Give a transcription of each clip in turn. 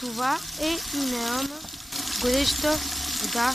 Това е минерална гореща вода,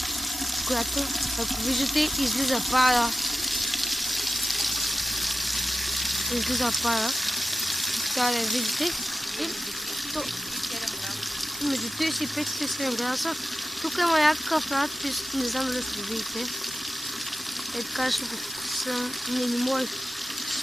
която, ако виждате, излиза пара. Излиза пара. Трябва да видите. И то, между 35 и 37 градуса. Тук има някакъв надпис, не знам дали ще видите. Е така ще го съм, не, не можех.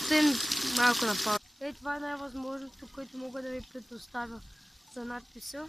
Стоим малко на пауза. Е, това е най-възможното, което мога да ви предоставя за надписа.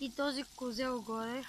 И този козел горе.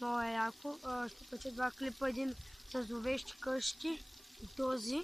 Много е яко. Ще кача два клипа. Един с зловещи къщи и този.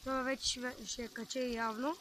Това вече ще, ще кача явно.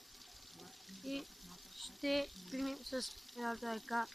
И ще примем с едната ръка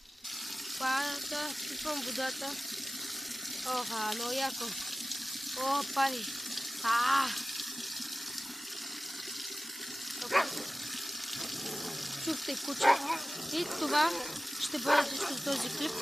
парата, пипам водата. Оха, много яко. О, пари. А! чухте куче. И това ще бъде всичко за този клип.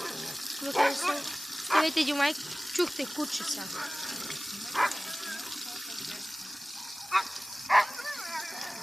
Ако ви хареса, ставете един лайк. Чухте куча. сега.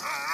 Ah!